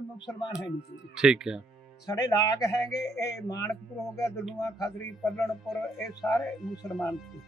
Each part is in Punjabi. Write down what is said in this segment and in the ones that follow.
ਮੁਸਲਮਾਨ ਹੈ ਨਹੀਂ ਠੀਕ ਹੈ। ਸਾਡੇ ਲਾਗ ਹੈਗੇ ਇਹ ਮਾਨਕਪੁਰ ਹੋ ਗਿਆ ਦਲੂਆ ਖਦਰੀ ਪੱਲਣਪੁਰ ਇਹ ਸਾਰੇ ਮੁਸਲਮਾਨ ਸੀ।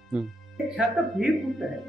ਛੱਤ 20 ਫੁੱਟ ਹੈ।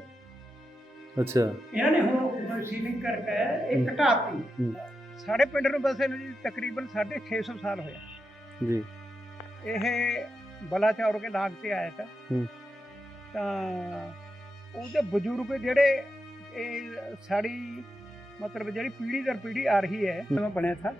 ਅੱਛਾ। ਇਹਨਾਂ ਨੇ ਹੁਣ ਸੀਲਿੰਗ ਕਰਕੇ ਇਹ। ਘਟਾਤੀ। ਸਾਡੇ ਪਿੰਡ ਨੂੰ ਬਸੇ ਨੂੰ ਜੀ ਤਕਰੀਬਨ 650 ਸਾਲ ਹੋਇਆ। ਜੀ। ਇਹ ਬਲਾਚੌਰ ਕੇ ਲਾਗ ਤੇ ਆਇਆ ਤਾ। ਤਾਂ ਉਹਦੇ ਬਜ਼ੁਰਗ ਜਿਹੜੇ ਇਹ ਸਾਡੀ ਮਤਲਬ ਜਿਹੜੀ ਪੀੜ੍ਹੀ ਦਰ ਪੀੜ੍ਹੀ ਆ ਰਹੀ ਹੈ। ਮੈਂ ਬਣਿਆ ਥਾ।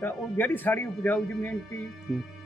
ਤਾਂ ਉਹ ਜਿਹੜੀ ਸਾਡੀ ਉਪਜਾਊ ਜ਼ਮੀਨ ਸੀ।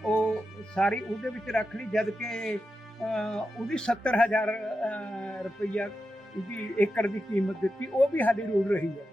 ਉਹ ਸਾਰੀ ਉਹਦੇ ਵਿੱਚ ਰੱਖ ਲਈ ਜਦ ਕਿ ਉਹਦੀ 70000 ਅਹ, ਰੁਪਈਆ ਉਹਦੀ ਏਕੜ ਦੀ ਕੀਮਤ ਦਿੱਤੀ ਉਹ ਵੀ ਸਾਡੀ ਰੂਲ ਰਹੀ ਹੈ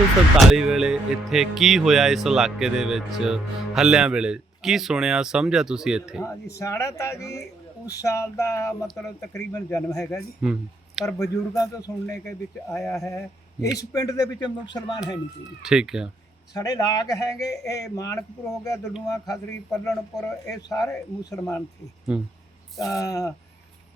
47 ਵੇਲੇ ਇੱਥੇ ਕੀ ਹੋਇਆ ਇਸ ਇਲਾਕੇ ਦੇ ਵਿੱਚ ਹੱਲਿਆਂ ਵੇਲੇ? ਕੀ ਸੁਣਿਆ ਸਮਝਿਆ ਤੁਸੀਂ ਇੱਥੇ? ਹਾਂ ਜੀ ਸਾਡਾ ਤਾਂ ਜੀ ਉਸ ਸਾਲ ਦਾ ਮਤਲਬ ਤਕਰੀਬਨ ਜਨਮ ਹੈਗਾ ਜੀ। ਹੂੰ। ਪਰ ਬਜ਼ੁਰਗਾਂ ਤੋਂ ਸੁਣਨੇ ਕੇ ਵਿੱਚ ਆਇਆ ਹੈ ਇਸ ਪਿੰਡ ਦੇ ਵਿੱਚ ਮੁਸਲਮਾਨ ਹੈ ਨਹੀਂ ਕੋਈ। ਠੀਕ ਹੈ। ਸਾਡੇ ਲਾਗ ਹੈਗੇ ਇਹ ਮਾਨਕਪੁਰ ਹੋ ਗਿਆ ਦਲੂਆ ਖਦਰੀ ਪੱਲਣਪੁਰ ਇਹ ਸਾਰੇ ਮੁਸਲਮਾਨ ਸੀ। ਹੂੰ। ਤਾਂ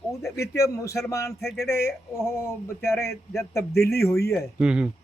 ਉਹਦੇ ਵਿੱਚ ਮੁਸਲਮਾਨ ਥੇ ਜਿਹੜੇ ਉਹ ਵਿਚਾਰੇ ਜਦ ਤਬਦੀਲੀ ਹੋਈ ਹੈ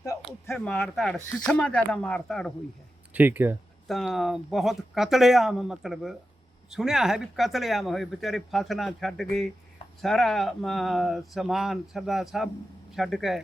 ਤਾਂ ਉੱਥੇ ਮਾਰ ਧਾੜ ਸਿਸਮਾ ਜ਼ਿਆਦਾ ਮਾਰ ਧਾੜ ਹੋਈ ਹੈ। ਠੀਕ ਹੈ। ਤਾਂ ਬਹੁਤ ਕਤਲੇਆਮ ਮਤਲਬ ਸੁਣਿਆ ਹੈ ਵੀ ਕਤਲੇਆਮ ਹੋਏ ਵਿਚਾਰੇ ਫਸਲਾਂ ਛੱਡ ਗਏ ਸਾਰਾ ਸਮਾਨ ਸਰਦਾ ਸਭ ਛੱਡ ਕੇ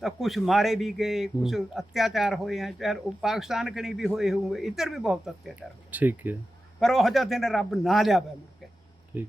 ਤਾਂ ਕੁਝ ਮਾਰੇ ਵੀ ਗਏ ਕੁਝ ਅਤਿਆਚਾਰ ਹੋਏ ਹੈ ਚਾਹੇ ਉਹ ਪਾਕਿਸਤਾਨ ਕਣੀ ਵੀ ਹੋਏ ਹੋਏ ਇੱਧਰ ਵੀ ਬਹੁਤ ਅਤਿਆਚਾਰ ਹੋਏ। ਠੀਕ ਹੈ। ਪਰ ਉਹ ਜਿਹਾ ਦਿਨ ਰੱਬ ਨਾ ਲਿਆਵੇ ਮੁੜ ਕੇ। ਠੀਕ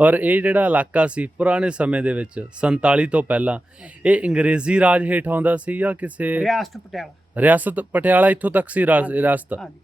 ਔਰ ਇਹ ਜਿਹੜਾ ਇਲਾਕਾ ਸੀ ਪੁਰਾਣੇ ਸਮੇਂ ਦੇ ਵਿੱਚ 47 ਤੋਂ ਪਹਿਲਾਂ ਇਹ ਅੰਗਰੇਜ਼ੀ ਰਾਜ ਹੇਠ ਆਉਂਦਾ ਸੀ ਜਾਂ ਕਿਸੇ ਰਿਆਸਤ ਪਟਿਆਲਾ। ਰਿਆਸਤ ਪਟਿਆਲਾ ਇੱਥੋਂ ਤੱਕ ਸੀ ਰਾਜ- ਰਿਆਸਤ? ਹਾਂਜੀ।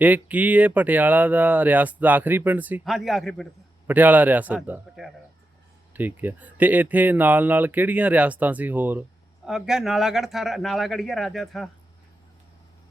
ਇਹ ਕੀ ਇਹ ਪਟਿਆਲਾ ਦਾ ਰਿਆਸਤ ਦਾ ਆਖਰੀ ਪਿੰਡ ਸੀ? ਹਾਂਜੀ ਆਖਰੀ ਪਿੰਡ ਪਟਿਆਲਾ ਰਿਆਸਤ ਹਾਂਜੀ, ਦਾ। ਪਟਿਆਲਾ ਠੀਕ ਹੈ। ਤੇ ਇੱਥੇ ਨਾਲ ਨਾਲ ਕਿਹੜੀਆਂ ਰਿਆਸਤਾਂ ਸੀ ਹੋਰ? ਅੱਗੇ ਨਾਲਾਗੜ੍ਹ ਥਾ ਨਾਲਾਗੜ੍ਹ ਹੀ ਰਾਜਾ ਥਾ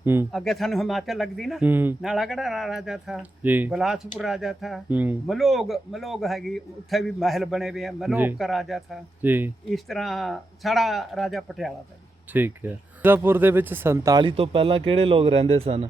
ਹੂੰ ਅੱਗੇ ਸਾਨੂੰ ਹਿਮਾਚਲ लगती ना ਹੂੰ नालागढ़ रा- राजा था ਜੀ बिलासपुर राजा था ਹੂੰ ਮਲੋਗ ਮਲੋਗ ਹੈਗੀ ਉੱਥੇ ਵੀ ਮਹਿਲ ਬਣੇ ਹੋਏ ਆ ਜੀ। ਮਲੋਗ ਦਾ ਰਾਜਾ ਥਾ ਜੀ ਇਸ ਤਰ੍ਹਾਂ ਸਾਡਾ ਰਾਜਾ ਪਟਿਆਲਾ ਦਾ ਜੀ ਠੀਕ ਹੈ ਮਿਰਜ਼ਾਪੁਰ ਦੇ ਵਿੱਚ 47 ਤੋਂ ਪਹਿਲਾਂ ਕਿਹੜੇ ਲੋਕ ਰਹਿੰਦੇ ਸਨ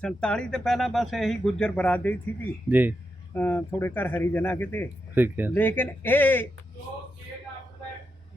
47 ਤੇ ਪਹਿਲਾਂ ਬਸ ਇਹੀ ਗੁੱਜਰ ਬਰਾਦਰੀ ਸੀ ਜੀ ਜੀ ਅਹ ਥੋੜੇ ਘਰ ਹਰੀਜਨਾ ਕਿਤੇ ਠੀਕ ਹੈ ਲੇਕਿਨ ਇਹ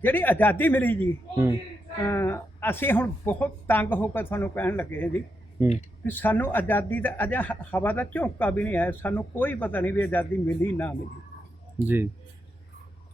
ਜਿਹੜੀ ਆਜ਼ਾਦੀ ਮਿਲੀ ਜੀ ਹੂੰ ਅਹ ਅਸੀਂ ਹੁਣ ਬਹੁਤ ਤੰਗ ਹੋ ਕੇ ਤੁਹਾਨੂੰ ਕਹਿਣ ਲੱਗੇ ਹਾਂ ਜੀ ਕਿ ਸਾਨੂੰ ਆਜ਼ਾਦੀ ਦਾ ਅਜਾ ਹਵਾ ਦਾ ਝੋਂਕਾ ਵੀ ਨਹੀਂ ਆਇਆ ਸਾਨੂੰ ਕੋਈ ਪਤਾ ਨਹੀਂ ਵੀ ਆਜ਼ਾਦੀ ਮਿਲੀ ਨਾ ਮਿਲੀ। ਜੀ।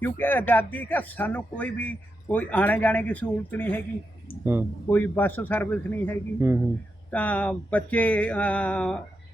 ਕਿਉਂਕਿ ਆਜ਼ਾਦੀ ਦਾ ਸਾਨੂੰ ਕੋਈ ਵੀ ਕੋਈ ਆਣੇ ਜਾਣੇ ਦੀ ਸਹੂਲਤ ਨਹੀਂ ਹੈਗੀ। ਹਾਂ। ਕੋਈ ਬੱਸ ਸਰਵਿਸ ਨਹੀਂ ਹੈਗੀ। ਹੂੰ ਹੂੰ। ਤਾਂ ਬੱਚੇ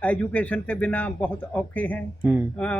ਐਜੂਕੇਸ਼ਨ ਤੇ ਬਿਨਾ ਬਹੁਤ ਔਖੇ ਹੈ।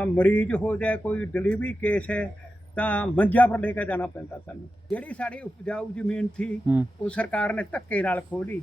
ਮਰੀਜ਼ ਹੋ ਜਾਏ ਕੋਈ ਡਿਲੀਵਰੀ ਕੇਸ ਹੈ ਤਾਂ ਮੰਜਾ ਪਰ ਲੈ ਕੇ ਜਾਣਾ ਪੈਂਦਾ ਸਾਨੂੰ। ਜਿਹੜੀ ਸਾਡੀ ਉਪਜਾਊ ਜ਼ਮੀਨ ਸੀ ਉਹ ਸਰਕਾਰ ਨੇ ਧੱਕੇ ਨਾਲ ਖੋਲੀ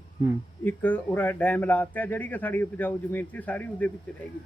ਇੱਕ ਉਰਾ ਡੈਮ ਲਾਤਾ ਜਿਹੜੀ ਕਿ ਸਾਡੀ ਉਪਜਾਊ ਜ਼ਮੀਨ ਸੀ ਸਾਰੀ ਉਹਦੇ ਵਿੱਚ ਰਹਿ ਗਈ।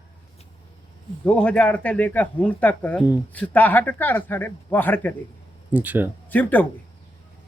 2000 ਤੇ ਲੈ ਕੇ ਹੁਣ ਤੱਕ ਹੂੰ। 67 ਘਰ ਸਾਡੇ ਬਾਹਰ ਚਲੇ ਗਏ। ਅੱਛਾ। ਸ਼ਿਫਟ ਹੋ ਗਏ।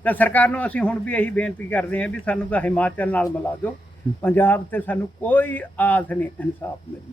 ਤਾਂ ਸਰਕਾਰ ਨੂੰ ਅਸੀਂ ਹੁਣ ਵੀ ਇਹੀ ਬੇਨਤੀ ਕਰਦੇ ਹਾਂ ਵੀ ਸਾਨੂੰ ਤਾਂ ਹਿਮਾਚਲ ਨਾਲ ਮਿਲਾ ਦਿਓ। ਪੰਜਾਬ ਤੇ ਸਾਨੂੰ ਕੋਈ ਆਸ ਨਹੀਂ ਇਨਸਾਫ ਮਿਲਣੀ।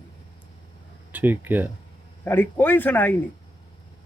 ਠੀਕ ਹੈ। ਸਾਡੀ ਕੋਈ ਸੁਣਾਈ ਨਹੀਂ।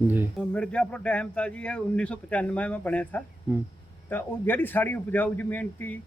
ਜੀ। ਮਿਰਜ਼ਾਪੁਰ ਡੈਮ ਤਾਂ ਜੀ ਇਹ 1995 में ਬਣਿਆ ਥਾ। ਹੂੰ। ਤਾਂ ਉਹ ਜਿਹੜੀ ਸਾਡੀ ਉਪਜਾਊ ਜ਼ਮੀਨ ਸੀ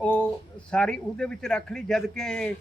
ਉਹ ਸਾਰੀ ਉਹਦੇ ਵਿੱਚ ਰੱਖ ਲਈ ਜਦ ਕਿ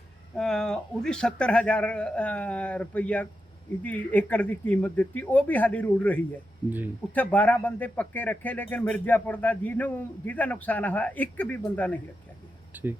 ਉਹਦੀ 70000 ਅਹ, ਰੁਪਈਆ ਇਹਦੀ ਏਕੜ ਦੀ ਕੀਮਤ ਦਿੱਤੀ ਉਹ ਵੀ ਸਾਡੀ ਰੂਲ ਰਹੀ ਹੈ। ਜੀ। ਉੱਥੇ 12 ਬੰਦੇ ਪੱਕੇ ਰੱਖੇ ਲੇਕਿਨ ਮਿਰਜ਼ਾਪੁਰ ਦਾ ਜਿਹਨੂੰ ਜਿਹਦਾ ਨੁਕਸਾਨ ਹੋਇਆ ਇੱਕ ਵੀ ਬੰਦਾ ਨਹੀਂ ਰੱਖਿਆ ਗਿਆ। ਠੀਕ।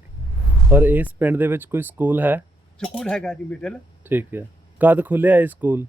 ਔਰ ਇਸ ਪਿੰਡ ਦੇ ਵਿੱਚ ਕੋਈ ਸਕੂਲ ਹੈ? ਸਕੂਲ ਹੈਗਾ ਜੀ ਮਿਡਲ। ਠੀਕ ਹੈ। ਕਦ ਖੁੱਲਿਆ ਇਹ ਸਕੂਲ?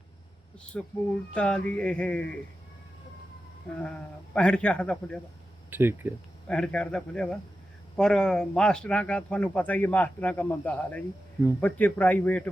ਸਕੂਲ ਤਾਂ ਜੀ ਇਹ 65 ਸ਼ਹਿਰ ਦਾ ਖੁੱਲਿਆ ਵਾ। ਠੀਕ ਹੈ। 65 ਸ਼ਹਿਰ ਦਾ ਖੁੱਲਿਆ ਵਾ। ਪਰ ਮਾਸਟਰਾਂ ਦਾ ਤੁਹਾਨੂੰ ਪਤਾ ਹੀ ਹੈ ਮਾਸਟਰਾਂ ਦਾ ਮੰਦਾ ਹਾਲ ਹੈ ਜੀ। ਹੂੰ। ਬੱਚੇ ਪ੍ਰਾਈਵੇਟ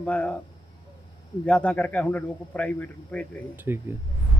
ਜ਼ਿਆਦਾ ਕਰਕੇ ਹੁਣ ਲੋਕ ਪ੍ਰਾਈਵੇਟ ਨੂੰ ਭੇਜ ਰਹੇ ਠੀਕ ਹੈ।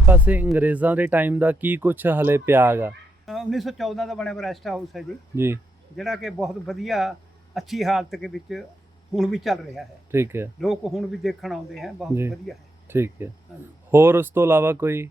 ਪਾਸੇ ਅੰਗਰੇਜ਼ਾਂ ਦੇ ਟਾਈਮ ਦਾ ਕੀ ਕੁਝ ਹਲੇ ਪਿਆ ਹੈਗਾ ਆ 1914 ਦਾ ਬਣਿਆ ਰੈਸਟ ਹਾਊਸ ਹੈ ਜੀ। ਜੀ। ਜਿਹੜਾ ਕਿ ਬਹੁਤ ਵਧੀਆ ਅੱਛੀ ਹਾਲਤ ਦੇ ਵਿੱਚ ਹੁਣ ਵੀ ਚੱਲ ਰਿਹਾ ਹੈ। ਠੀਕ ਹੈ। ਲੋਕ ਹੁਣ ਵੀ ਦੇਖਣ ਆਉਂਦੇ ਹੈ ਬਹੁਤ ਜੀ। ਵਧੀਆ ਹੈ। ਠੀਕ ਹੈ। ਹੋਰ ਉਸ ਤੋਂ ਇਲਾਵਾ ਕੋਈ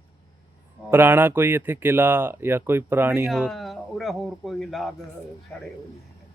ਪੁਰਾਣਾ ਕੋਈ ਇੱਥੇ ਕਿਲਾ ਜਾਂ ਕੋਈ ਪੁਰਾਣੀ ਹੋਰ? ਉਰੇ ਹੋਰ ਕੋਈ ਲਾਗ ਸਾਡੇ ਉਹ ਨਹੀਂ ਹੈ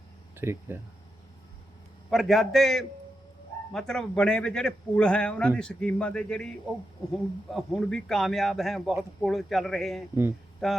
ਠੀਕ ਹੈ। ਪਰ ਜਦ ਮਤਲਬ ਬਣੇ ਵੇ ਜਿਹੜੇ ਪੁਲ ਹੈ ਉਹਨਾਂ ਦੀ। ਸਕੀਮਾਂ ਦੇ ਜਿਹੜੀ ਉਹ ਹੁਣ ਵੀ ਕਾਮਯਾਬ ਹੈ ਬਹੁਤ ਪੁਲ ਚੱਲ ਰਹੇ ਹੈ। ਤਾਂ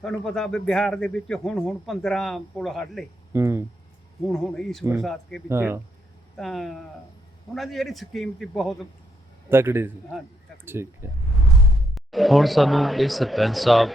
ਤੁਹਾਨੂੰ ਪਤਾ ਵੀ ਬਿਹਾਰ ਦੇ ਵਿੱਚ ਹੁਣ ਹੁਣ 15 ਪੁਲ ਹੜ ਲਏ। ਹੂੰ। ਹੁਣ ਹੁਣ ਇਸ। ਬਰਸਾਤ ਕੇ ਵਿੱਚ। ਤਾਂ ਉਹਨਾਂ ਦੀ ਜਿਹੜੀ ਸਕੀਮ ਸੀ ਬਹੁਤ ਤਕੜੇ ਸੀ। ਠੀਕ ਹੈ। ਹੁਣ ਸਾਨੂੰ ਇਹ ਸਰਪੰਚ ਸਾਹਿਬ,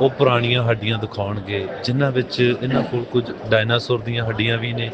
ਉਹ ਪੁਰਾਣੀਆਂ ਹੱਡੀਆਂ ਦਿਖਾਉਣਗੇ, ਜਿਨ੍ਹਾਂ ਵਿੱਚ ਇਹਨਾਂ ਕੋਲ ਕੁਝ ਡਾਇਨਾਸੌਰ ਦੀਆਂ ਹੱਡੀਆਂ ਵੀ ਨੇ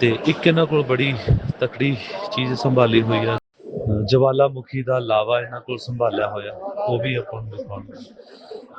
ਤੇ ਇੱਕ ਇਹਨਾਂ ਕੋਲ ਬੜੀ ਤਕੜੀ ਚੀਜ਼ ਸੰਭਾਲੀ ਹੋਈ ਆ। ਜਵਾਲਾਮੁਖੀ ਦਾ ਲਾਵਾ ਇਹਨਾਂ ਕੋਲ ਸੰਭਾਲਿਆ ਹੋਇਆ, ਉਹ ਵੀ ਆਪਾਂ ਨੂੰ ਦਿਖਾਉਣਗੇ।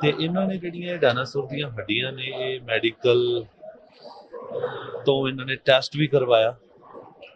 ਤੇ ਇਹਨਾਂ ਨੇ ਜਿਹੜੀਆਂ ਇਹ ਡਾਇਨਾਸੌਰ ਦੀਆਂ ਹੱਡੀਆਂ ਨੇ, ਇਹ ਮੈਡੀਕਲ ਤੋਂ ਇਹਨਾਂ ਨੇ ਟੈਸਟ ਵੀ ਕਰਵਾਇਆ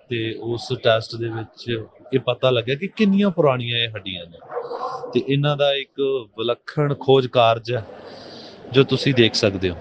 ਤੇ ਉਸ ਟੈਸਟ ਦੇ ਵਿੱਚ ਇਹ ਪਤਾ ਲੱਗਿਆ ਕਿ ਕਿੰਨੀਆਂ ਪੁਰਾਣੀਆਂ ਇਹ ਹੱਡੀਆਂ ਨੇ। ਤੇ ਇਹਨਾਂ ਦਾ ਇੱਕ ਵਿਲੱਖਣ ਖੋਜ ਕਾਰਜ ਹੈ ਜੋ ਤੁਸੀਂ ਦੇਖ ਸਕਦੇ ਹੋ।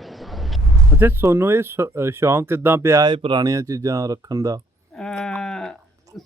ਅੱਛਾ ਸੋਨੂੰ ਇਹ ਸ਼ੌਂਕ ਕਿਦਾਂ ਪਿਆ ਇਹ ਪੁਰਾਣੀਆਂ ਚੀਜ਼ਾਂ ਰੱਖਣ ਦਾ?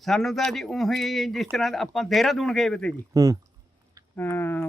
ਸਾਨੂੰ ਤਾਂ ਜੀ ਉਹੀ ਜਿਸ ਤਰ੍ਹਾਂ ਆਪਾਂ ਦੇਹਰਾਦੂਨ ਗਏ ਤੇ ਜੀ। ਹੂੰ।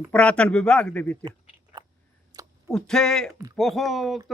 ਪੁਰਾਤਨ ਵਿਭਾਗ ਦੇ ਵਿੱਚ। ਉੱਥੇ ਬਹੁਤ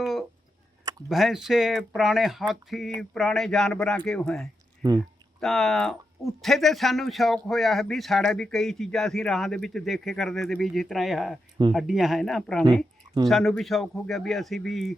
ਭੈਂਸੇ ਪੁਰਾਣੇ ਹਾਥੀ ਪੁਰਾਣੇ ਜਾਨਵਰਾਂ ਕੇ ਉਹ ਹੈ। ਹੂੰ। ਤਾਂ ਉੱਥੇ ਤੇ ਸਾਨੂੰ ਸ਼ੌਕ ਹੋਇਆ ਹੈ ਵੀ ਸਾਡਾ ਵੀ ਕਈ ਚੀਜ਼ਾਂ ਅਸੀਂ ਰਾਹਾਂ ਦੇ ਵਿੱਚ ਦੇਖੇ ਕਰਦੇ ਤੇ ਵੀ ਜਿਸ ਤਰ੍ਹਾਂ ਇਹ ਹੂੰ। ਹੱਡੀਆਂ ਹੈ ਨਾ ਪੁਰਾਣੇ ਹੂੰ। ਸਾਨੂੰ ਵੀ ਸ਼ੌਕ ਹੋ ਗਿਆ ਵੀ ਅਸੀਂ ਵੀ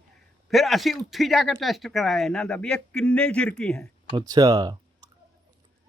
ਫਿਰ ਅਸੀਂ ਉੱਥੇ ਜਾ ਕੇ ਟੈਸਟ ਕਰਾਇਆ ਇਹਨਾਂ ਦਾ ਵੀ ਇਹ ਕਿੰਨੇ ਚਿਰ ਕੀ ਹੈ ਅੱਛਾ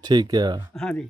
ਠੀਕ ਹੈ ਹਾਂਜੀ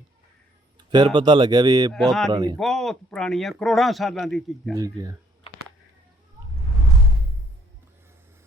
ਫਿਰ ਹਾਂ। ਪਤਾ ਲੱਗਿਆ ਵੀ ਇਹ ਬਹੁਤ ਪੁਰਾਣੀ ਹੈ ਬਹੁਤ ਪੁਰਾਣੀਆਂ ਕਰੋੜਾਂ ਸਾਲਾਂ ਦੀ ਚੀਜ਼ਾਂ ਠੀਕ ਹੈ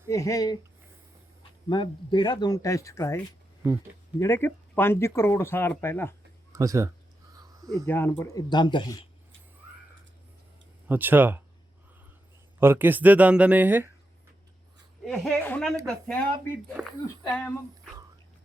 ਇਹ ਮੈਂ ਦੇਹਰਾਦੂਨ ਟੈਸਟ ਕਰਾਏ ਹੂੰ। ਜਿਹੜੇ ਕਿ 5 ਕਰੋੜ ਸਾਲ ਪਹਿਲਾਂ ਅੱਛਾ। ਇਹ ਜਾਨਵਰ ਇਹ ਦੰਦ ਹੈ। ਅੱਛਾ। ਪਰ ਕਿਸ ਦੇ ਦੰਦ ਨੇ ਇਹ? ਇਹ ਉਹਨਾਂ ਨੇ ਦੱਸਿਆ ਵੀ ਉਸ ਟਾਈਮ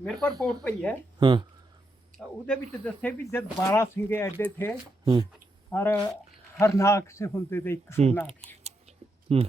ਮੇਰੇ ਕੋਲ ਰਿਪੋਰਟ ਪਈ ਹੈ। ਹਾਂ। ਉਹਦੇ ਵਿੱਚ ਦੱਸੇ ਵੀ ਜਦ 12 ਸਿੰਘੇ ਐਡੇ ਥੇ ਹੂੰ। ਹਰ ਹਰਨਾਕ ਸੇ ਹੁੰਦੇ ਤੇ ਇੱਕ। ਹਰਨਾਕ ਹੂੰ।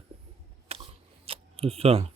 ਅੱਛਾ।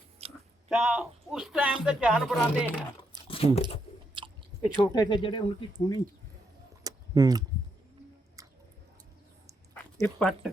ਤਾਂ ਉਸ ਟਾਈਮ ਦੇ ਜਾਨਵਰਾਂ ਦੇ ਇਹ ਛੋਟੇ ਥੇ ਜਿਹੜੇ ਉਨਕੀ ਖੂਨੀ ਹੂੰ। ਇਹ ਪੱਟ।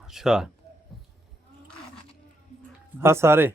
ਅੱਛਾ। ਹਾਂ ਸਾਰੇ।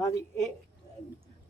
ਹਾਂਜੀ ਇਹ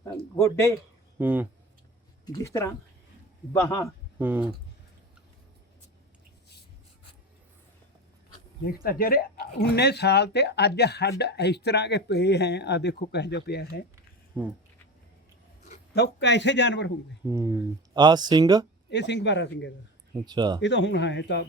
ਅ, ਗੋਡੇ। ਹੂੰ। ਜਿਸ ਤਰ੍ਹਾਂ ਬਾਹਾਂ। ਹੂੰ। ਦੇਖ ਤਾਂ ਜਿਹੜੇ 19 ਸਾਲ ਤੇ ਅੱਜ ਹੱਡ ਇਸ ਤਰ੍ਹਾਂ ਕੇ ਪਏ ਹੈ ਆ ਦੇਖੋ ਕਹਿ ਜੋ ਪਿਆ ਹੈ। ਹੂੰ। ਉਹ ਕੈਸੇ ਜਾਨਵਰ ਹੋंगे ਹੂੰ। ਆ ਸਿੰਘ? ਇਹ ਸਿੰਘ ਬਾਰਾ ਸਿੰਘ ਦਾ। ਅੱਛਾ। ਇਹ ਤਾਂ ਹੁਣ ਹੈ ਤਾਂ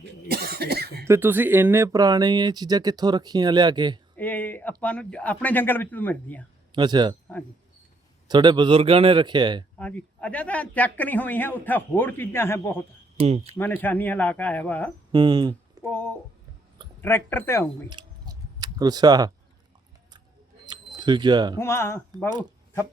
ਇਹ ਤਾਂ ਤੁਸੀਂ ਇੰਨੇ ਪੁਰਾਣੇ ਇਹ ਚੀਜ਼ਾਂ ਕਿੱਥੋਂ ਰੱਖੀਆਂ ਲਿਆ ਕੇ? ਇਹ ਆਪਾਂ ਨੂੰ ਜ- ਆਪਣੇ ਜੰਗਲ ਵਿੱਚ ਤੋਂ ਮਿਲਦੀਆਂ। ਅੱਛਾ। ਹਾਂਜੀ। ਤੁਹਾਡੇ ਬਜ਼ੁਰਗਾਂ ਨੇ ਰੱਖਿਆ ਹੈ ਹਾਂਜੀ। ਅਜਾ ਤਾਂ ਚੱਕ ਨਹੀਂ ਹੋਈ ਹੈ ਉੱਥੇ ਹੋਰ ਚੀਜ਼ਾਂ ਹੈ ਬਹੁਤ। ਹੂੰ। ਮੈਂ ਨਿਸ਼ਾਨੀਆਂ ਲਾ ਕੇ ਆਇਆ ਵਾ। ਹੂੰ। ਉਹ ਟਰੈਕਟਰ ਤੇ ਆਉਂਗੀ। ਅੱਛਾ। ਠੀਕ ਹੈ ਹੁਮਾ ਬਾਬੂ ਥੱਪ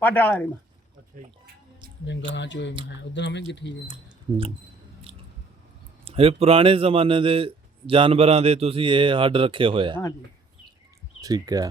ਪੱਡ ਵਾਲਾ ਜੀ ਜੰਗਲਾਂ ਚ ਹੋਏ ਮੈਂ ਉਦੋਂ ਹਮੇ ਕਿ ਠੀਕ ਹੈ ਹੂੰ ਇਹ ਪੁਰਾਣੇ ਜ਼ਮਾਨੇ ਦੇ ਜਾਨਵਰਾਂ ਦੇ ਤੁਸੀਂ ਇਹ ਹੱਡ ਰੱਖੇ ਹੋਏ ਆ ਹਾਂਜੀ ਠੀਕ ਹੈ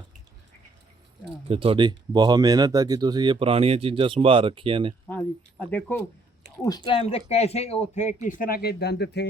ਹਾਂ। ਤੇ ਤੁਹਾਡੀ ਬਹੁਤ ਮਿਹਨਤ ਹੈ ਕਿ ਤੁਸੀਂ ਇਹ ਪੁਰਾਣੀਆਂ ਚੀਜ਼ਾਂ ਸੰਭਾਲ ਰੱਖੀਆਂ ਨੇ हाँ जी अब देखो उस टाइम दे कैसे वो थे किस तरह के दंद थे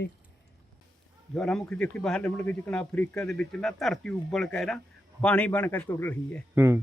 ज्वालामुखी देखी बाहर मुल्क जिकना अफ्रीका ਦੇ ਵਿੱਚ ਨਾ ਧਰਤੀ ਉੱਬਲ ਕੇ ਨਾ ਪਾਣੀ ਬਣ ਕੇ ਤੁਰ ਰਹੀ ਹੈ ਹੂੰ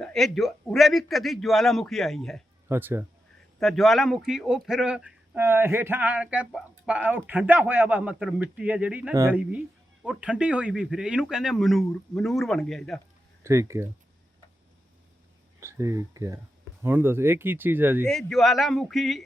ਤਾਂ ਇਹ ਜੋ ਉਰੇ ਵੀ ਕਦੀ ਜਵਾਲਾਮੁਖੀ ਆਈ ਹੈ ਅੱਛਾ ਤਾਂ ਜਵਾਲਾਮੁਖੀ ਉਹ ਫਿਰ ਹੇਠਾਂ ਆਣ ਕੇ ਉਹ ਠੰਡਾ ਹੋਇਆ ਵਾ ਮਤਲਬ ਮਿੱਟੀ ਹੈ ਜਿਹੜੀ ਨਾ। ਗਲੀ ਵੀ ਉਹ ਠੰਡੀ ਹੋਈ ਵੀ ਫਿਰ ਇਹਨੂੰ ਕਹਿੰਦੇ ਆ ਮਨੂਰ ਮਨੂਰ ਬਣ ਗਿਆ ਇਹਦਾ। ਠੀਕ ਹੈ। ਠੀਕ ਹੈ। ਹੁਣ ਦੱਸ ਇਹ ਕੀ ਚੀਜ਼ ਹੈ ਜੀ? ਇਹ ਜਵਾਲਾਮੁਖੀ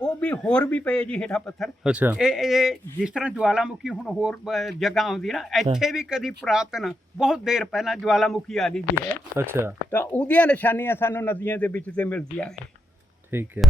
ਉਹ ਵੀ ਹੋਰ ਵੀ ਪਏ ਜੀ ਹੇਠਾਂ ਪੱਥਰ। ਅੱਛਾ। ਇਹ ਇਹ ਜਿਸ ਤਰ੍ਹਾਂ ਜਵਾਲਾਮੁਖੀ ਹੁਣ ਹੋਰ ਜਗ੍ਹਾ ਆਉਂਦੀ ਨਾ ਇੱਥੇ ਵੀ ਕਦੀ ਪੁਰਾਤਨ ਬਹੁਤ ਦੇਰ ਪਹਿਲਾਂ ਜਵਾਲਾਮੁਖੀ ਆਦੀ ਦੀ ਹੈ ਅੱਛਾ। ਤਾਂ ਉਹਦੀਆਂ ਨਿਸ਼ਾਨੀਆਂ ਸਾਨੂੰ ਨਦੀਆਂ ਦੇ ਵਿੱਚ ਤੇ ਮਿਲਦੀਆਂ ਹੈ ਠੀਕ ਹੈ।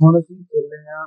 ਹੁਣ ਅਸੀਂ ਚੱਲੇ ਹਾਂ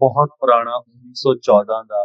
ਬਹੁਤ ਪੁਰਾਣਾ 1914 ਦਾ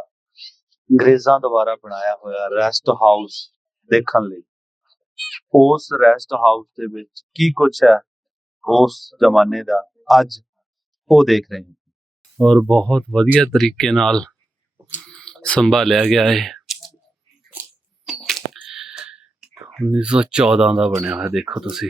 ਅੰਗਰੇਜ਼ਾਂ ਦੁਆਰਾ ਬਣਾਇਆ ਹੋਇਆ ਰੈਸਟ ਹਾਊਸ ਦੇਖਣ ਲਈ। ਉਸ ਰੈਸਟ ਹਾਊਸ ਦੇ ਵਿੱਚ ਕੀ ਕੁਝ ਹੈ ਉਸ ਜ਼ਮਾਨੇ ਦਾ ਅੱਜ ਉਹ ਦੇਖ ਰਹੇ ਹਾਂ। ਔਰ ਬਹੁਤ ਵਧੀਆ ਤਰੀਕੇ ਨਾਲ ਸੰਭਾਲਿਆ ਗਿਆ ਹੈ 1914 ਦਾ ਬਣਿਆ ਹੋਇਆ ਦੇਖੋ ਤੁਸੀਂ।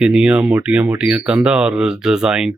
ਕਿੰਨੀਆਂ ਮੋਟੀਆਂ-ਮੋਟੀਆਂ ਕੰਧਾਂ ਔਰ ਡਿਜ਼ਾਈਨ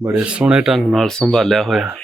ਬੜੇ ਸੋਹਣੇ ਢੰਗ ਨਾਲ ਸੰਭਾਲਿਆ ਹੋਇਆ।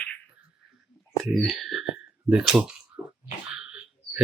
ਤੇ ਦੇਖੋ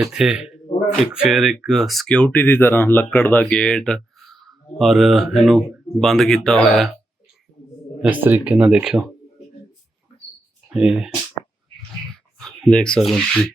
ਇੱਥੇ ਇੱਕ ਫਿਰ ਇੱਕ ਸਿਕਿਉਰਿਟੀ ਦੀ ਤਰ੍ਹਾਂ ਲੱਕੜ ਦਾ ਗੇਟ ਔਰ ਇਹਨੂੰ ਬੰਦ ਕੀਤਾ ਹੋਇਆ। ਇਸ ਤਰੀਕੇ ਨਾਲ ਦੇਖਿਓ। ਇਹ ਦੇਖ ਸਕਦੇ ਹੋ ਤੁਸੀਂ।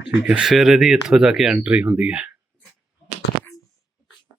ਠੀਕ ਹੈ ਫਿਰ ਇਹਦੀ ਇੱਥੋਂ ਜਾ ਕੇ ਐਂਟਰੀ ਹੁੰਦੀ ਹੈ।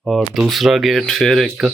ਔਰ ਦੂਸਰਾ ਗੇਟ ਫਿਰ ਇੱਕ।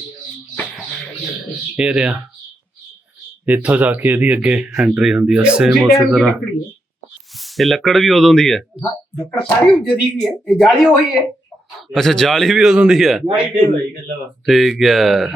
ਇਹ ਰਿਹਾ। ਇੱਥੋਂ ਜਾ ਕੇ ਇਹਦੀ ਅੱਗੇ ਐਂਟਰੀ ਹੁੰਦੀ ਹੈ ਸੇਮ ਉਸੇ ਤਰ੍ਹਾਂ। ਇਹ ਲੱਕੜ ਵੀ ਉਦੋਂ ਦੀ ਹੈ। ਲੱਕੜ ਸਾਰੀ ਜਦੀ ਵੀ ਹੈ। ਇਹ ਜਾਲੀ ਉਹੀ ਹੈ। ਅੱਛਾ ਜਾਲੀ ਵੀ ਉਦੋਂ ਦੀ ਹੈ। ਠੀਕ ਹੈ।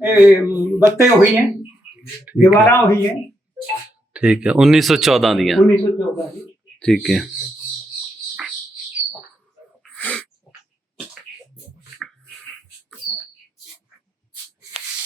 ਇਹ ਬੱਤੇ ਉਹੀ ਹੈ। ਦੀਵਾਰਾਂ ਉਹੀ ਹੈ। ਠੀਕ ਹੈ। 1914 ਦੀਆਂ। 1914 ਦੀ। ਠੀਕ ਹੈ।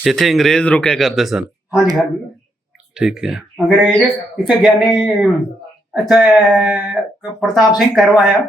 ਇੱਥੇ ਅੰਗਰੇਜ਼ ਰੁਕਿਆ ਕਰਦੇ ਸਨ। ਹਾਂਜੀ ਹਾਂਜੀ। ਠੀਕ ਹੈ। ਅੰਗਰੇਜ਼ ਇੱਥੇ ਗਿਆਨੀ ਇੱਥੇ ਪ੍ਰਤਾਪ ਸਿੰਘ ਕਰਵਾਇਆ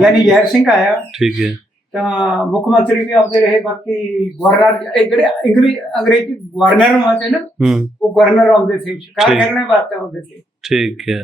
ਯਾਨੀ ਜੈ ਸਿੰਘ ਆਇਆ। ਠੀਕ ਹੈ। ਤਾਂ ਮੁੱਖ ਮੰਤਰੀ ਵੀ ਆਉਂਦੇ ਰਹੇ ਬਾਕੀ ਗਵਰਨਰ ਇਹ ਜਿਹੜੇ ਅੰਗਰੇਜ਼ੀ ਅੰਗਰੇਜ਼ੀ ਗਵਰਨਰ ਹੁੰਦੇ ਨਾ ਉਹ ਗਵਰਨਰ ਆਉਂਦੇ ਸੀ ਸ਼ਿਕਾਰ। ਕਰਨੇ ਵਾਸਤੇ ਆਉਂਦੇ ਸੀ। ਠੀਕ ਹੈ।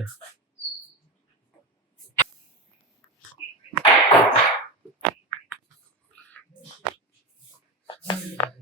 ਇਹ ਹੈਗਾ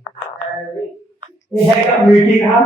ਮੀਟਿੰਗ ਹਾਲ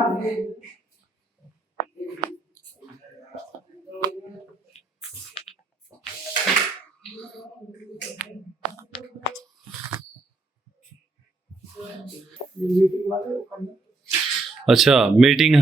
ਮੀਟਿੰਗ ਵਾਲੇ ਉਹ ਕਰਨਾ ਅੱਛਾ ਮੀਟਿੰਗ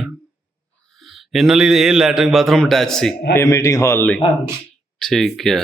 ਇਹਨਾਂ ਲਈ ਇਹ ਲੈਟਰਿੰਗ ਬਾਥਰੂਮ ਅਟੈਚ ਸੀ ਇਹ ਮੀਟਿੰਗ ਹਾਲ ਲਈ ਹਾਂਜੀ ਠੀਕ ਹੈ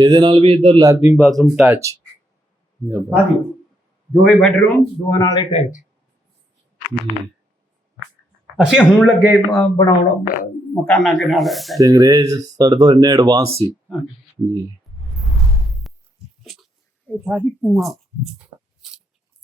ਇਹਦੇ ਨਾਲ ਵੀ ਇਧਰ ਲੈਟਰਿੰਗ ਬਾਥਰੂਮ ਅਟੈਚ ਹਾਂਜੀ। ਦੋਵੇਂ ਬੈਡਰੂਮ ਦੋਵਾਂ ਨਾਲ ਅਟੈਚ ਜੀ। ਅਸੀਂ ਹੁਣ ਲੱਗੇ ਬਣਾਉਣ ਮਕਾਨਾਂ ਦੇ ਨਾਲ। ਤੇ ਅੰਗਰੇਜ਼ ਸਾਡੇ ਤੋਂ ਇੰਨੇ ਐਡਵਾਂਸ ਸੀ। ਜੀ। ਇਹ ਥਾ ਜੀ ਕੁਆਂ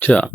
ਅੱਛਾ।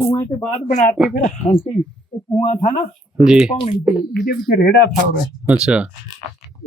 कुएं के बाद बनाते फिर हंसी ये कुआं था ना ਜੀ पौनी थी ਇਹਦੇ ਵਿੱਚ ਰੇੜਾ था ਉਰੇ ਅੱਛਾ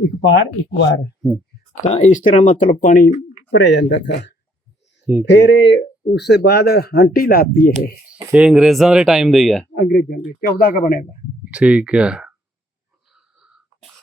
ਇੱਕ ਪਾਰ ਇੱਕ ਵਾਰ ਹੂੰ। ਤਾਂ ਇਸ ਤਰ੍ਹਾਂ ਮਤਲਬ ਪਾਣੀ ਭਰਿਆ ਜਾਂਦਾ था ਠੀਕ ਹੈ। ਫਿਰ ਇਹ ਉਸ ਤੋਂ ਬਾਅਦ ਹੰਟੀ ਲਾਤੀ ਇਹ ਇਹ ਅੰਗਰੇਜ਼ਾਂ ਦੇ ਟਾਈਮ ਦੇ ਹੀ ਹੈ ਅੰਗਰੇਜ਼ਾਂ ਦੇ 14 का ਬਣੇਗਾ ਠੀਕ ਹੈ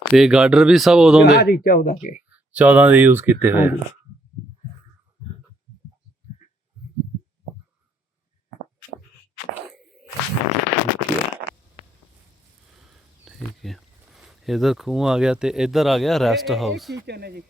ਤੇ ਗਾਰਡਰ ਵੀ ਸਭ ਉਦੋਂ ਦੇ ਹਾਂ ਜੀ 14 ਕੇ 14 ਦੇ ਯੂਜ਼ ਕੀਤੇ ਹੋਏ ਆ। ਹਾਂਜੀ। ਠੀਕ ਹੈ। ਇਧਰ ਖੂਹ ਆ ਗਿਆ ਤੇ ਇਧਰ ਆ ਗਿਆ ਰੈਸਟ ਹਾਊਸ kitchen ਹੈ ਜੀ।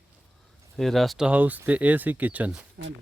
ਇਹ ਰੈਸਟ ਹਾਊਸ ਤੇ ਇਹ ਸੀ ਕਿਚਨ ਹਾਂਜੀ।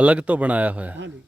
ਅਲੱਗ ਤੋਂ ਬਣਾਇਆ ਹੋਇਆ। ਹਾਂਜੀ।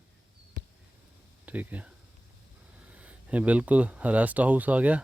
ਠੀਕ ਹੈ। ਇਹ ਬਿਲਕੁਲ ਰੈਸਟ ਹਾਊਸ ਆ ਗਿਆ।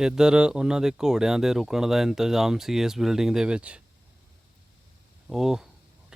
ਇੱਧਰ ਉਹਨਾਂ ਦੇ ਘੋੜਿਆਂ ਦੇ ਰੁਕਣ ਦਾ ਇੰਤਜ਼ਾਮ ਸੀ ਇਸ ਬਿਲਡਿੰਗ ਦੇ ਵਿੱਚ। ਉਹ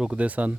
ਰੁਕਦੇ ਸਨ।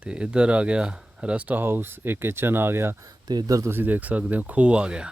ਤੇ ਇੱਧਰ ਆ ਗਿਆ ਰੈਸਟ ਹਾਊਸ ਇਹ ਕਿਚਨ ਆ ਗਿਆ ਤੇ ਇੱਧਰ ਤੁਸੀਂ ਦੇਖ ਸਕਦੇ ਹੋ ਖੂਹ ਆ ਗਿਆ।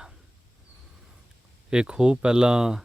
ਇਹ ਖੂਹ ਪਹਿਲਾਂ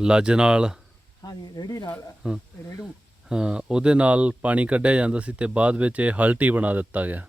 ਲੱਜ ਨਾਲ ਹਾਂਜੀ ਰੇੜੀ ਨਾਲ ਹਾਂ। ਰੇੜੂ। ਹਾਂ ਉਹਦੇ ਨਾਲ ਪਾਣੀ ਕੱਢਿਆ ਜਾਂਦਾ ਸੀ ਤੇ ਬਾਅਦ ਵਿੱਚ ਇਹ ਹਲਟੀ ਬਣਾ ਦਿੱਤਾ ਗਿਆ।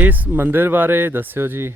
ਇਸ ਮੰਦਿਰ ਬਾਰੇ ਦੱਸਿਓ ਜੀ।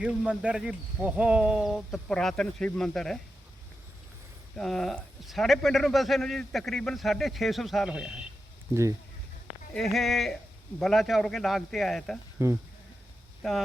ਸ਼ਿਵ ਮੰਦਿਰ ਜੀ ਬਹੁਤ ਪੁਰਾਤਨ ਸ਼ਿਵ ਮੰਦਿਰ ਹੈ। ਤਾਂ ਸਾਡੇ ਪਿੰਡ ਨੂੰ ਵਸੇ ਨੂੰ ਜੀ ਤਕਰੀਬਨ 650 ਸਾਲ ਹੋਇਆ ਹੈ। ਜੀ। ਇਹ ਬਲਾਚੌਰ ਕੇ ਲਾਗ ਤੇ ਆਇਆ ਤਾਂ। ਤਾਂ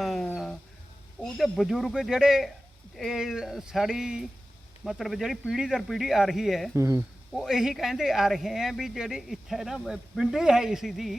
ਉਹਦੇ ਬਜ਼ੁਰਗ ਜਿਹੜੇ ਇਹ ਸਾਡੀ ਮਤਲਬ ਜਿਹੜੀ ਪੀੜ੍ਹੀ ਦਰ ਪੀੜ੍ਹੀ ਆ ਰਹੀ ਹੈ ਉਹ ਇਹੀ ਕਹਿੰਦੇ ਆ ਰਹੇ ਹੈ ਵੀ ਜਿਹੜੀ ਇੱਥੇ ਨਾ ਪਿੰਡੀ ਹੈ ਇਸੀ ਦੀ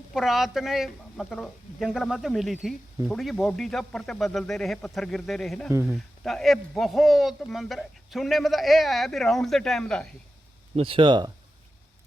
ਪੁਰਾਤਨ ਮਤਲਬ ਜੰਗਲ ਮੱਧ ਮਿਲੀ ਥੀ ਥੋੜੀ ਜਿਹੀ ਬੋਡੀ ਦਾ ਉੱਪਰ ਤੇ ਬਦਲਦੇ ਰਹੇ ਪੱਥਰ ਗਿਰਦੇ ਰਹੇ ਨਾ। ਹੂੰ ਹੂੰ। ਤਾਂ ਇਹ ਬਹੁਤ ਮੰਦਰ ਸੁਣਨੇ ਮਤਲਬ ਇਹ ਆਇਆ ਵੀ ਰਾਉਂਡ ਦੇ ਟਾਈਮ ਦਾ ਇਹ। ਅੱਛਾ।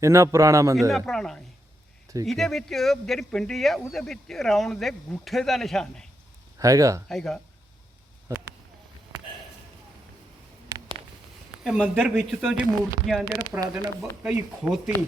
ਇੰਨਾ ਪੁਰਾਣਾ ਮੰਦਿਰ ਇੰਨਾ ਹੈ। ਪੁਰਾਣਾ ਹੈ ਠੀਕ ਇਹਦੇ ਹੈ। ਵਿੱਚ ਜਿਹੜੀ ਪਿੰਡੀ ਹੈ ਉਹਦੇ ਵਿੱਚ ਰਾਉਂਡ ਦੇ ਗੁੱਠੇ ਦਾ ਨਿਸ਼ਾਨ ਹੈ। ਹੈਗਾ? ਹੈਗਾ। ਇਹ ਮੰਦਿਰ ਵਿੱਚ ਤੋਂ ਜੀ ਮੂਰਤੀਆਂ ਜਿਹੜਾ ਪੁਰਾਤਨ ਬ- ਕਈ ਖੋਤੀ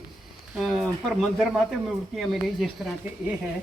ਪਰ ਮੰਦਿਰ ਮਾਤੇ ਮੂਰਤੀਆਂ ਮਿਲੀ ਜਿਸ ਤਰ੍ਹਾਂ ਕਿ ਇਹ ਹੈ।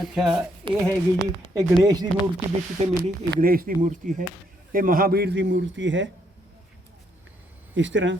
ਅੱਛਾ ਇਹ ਹੈਗੀ ਜੀ ਇਹ ਗਣੇਸ਼ ਦੀ ਮੂਰਤੀ ਵਿੱਚ ਤੇ ਮਿਲੀ ਇਹ ਗਣੇਸ਼ ਦੀ ਮੂਰਤੀ ਹੈ ਇਹ ਮਹਾਵੀਰ ਦੀ ਮੂਰਤੀ ਹੈ। ਇਸ ਤਰ੍ਹਾਂ।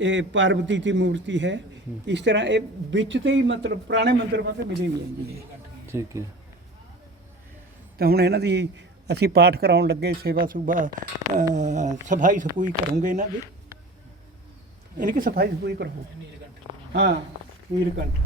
ਇਹ ਪਾਰਵਤੀ ਦੀ ਮੂਰਤੀ ਹੈ। ਇਸ ਤਰ੍ਹਾਂ ਇਹ ਵਿੱਚ ਤੇ ਹੀ ਮਤਲਬ ਪੁਰਾਣੇ ਮੰਦਿਰ ਮਾਤੇ ਮਿਲੀ ਵੀ ਹੈ ਜੀ। ਠੀਕ ਹੈ। ਤਾਂ ਹੁਣ ਇਹਨਾਂ ਦੀ ਅਸੀਂ ਪਾਠ ਕਰਾਉਣ ਲੱਗੇ ਸੇਵਾ ਸੁਭਾ ਸਫ਼ਾਈ ਸਫੂਈ ਕਰੂੰਗੇ ਇਹਨਾਂ ਦੀ। ਇਹਨਾਂ ਕੀ ਸਫ਼ਾਈ ਸਫੂਈ ਕਰੋ। ਹਾਂ ਨੀਲਕੰਠ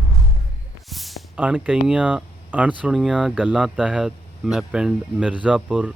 ਅਣਕਈਆਂ ਅਣਸੁਣੀਆਂ ਗੱਲਾਂ ਤਹਿਤ ਮੈਂ ਪਿੰਡ ਮਿਰਜ਼ਾਪੁਰ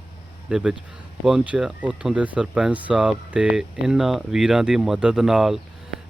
ਦੇ ਵਿੱਚ ਪਹੁੰਚਿਆ। ਉੱਥੋਂ ਦੇ ਸਰਪੰਚ ਸਾਹਿਬ ਤੇ ਇਹਨਾਂ ਵੀਰਾਂ ਦੀ ਮਦਦ ਨਾਲ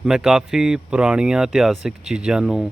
ਮੈਂ ਕਾਫੀ ਪੁਰਾਣੀਆਂ ਇਤਿਹਾਸਿਕ ਚੀਜ਼ਾਂ ਨੂੰ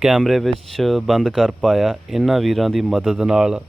ਕੈਮਰੇ ਵਿੱਚ ਬੰਦ ਕਰ ਪਾਇਆ। ਇਹਨਾਂ ਵੀਰਾਂ ਦੀ ਮਦਦ ਨਾਲ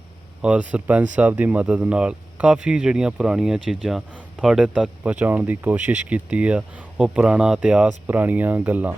ਔਰ ਸਰਪੰਚ ਸਾਹਿਬ ਦੀ ਮਦਦ ਨਾਲ ਕਾਫੀ ਜਿਹੜੀਆਂ ਪੁਰਾਣੀਆਂ ਚੀਜ਼ਾਂ ਤੁਹਾਡੇ ਤੱਕ ਪਹੁੰਚਾਉਣ ਦੀ ਕੋਸ਼ਿਸ਼ ਕੀਤੀ ਆ। ਉਹ ਪੁਰਾਣਾ ਇਤਿਹਾਸ, ਪੁਰਾਣੀਆਂ ਗੱਲਾਂ।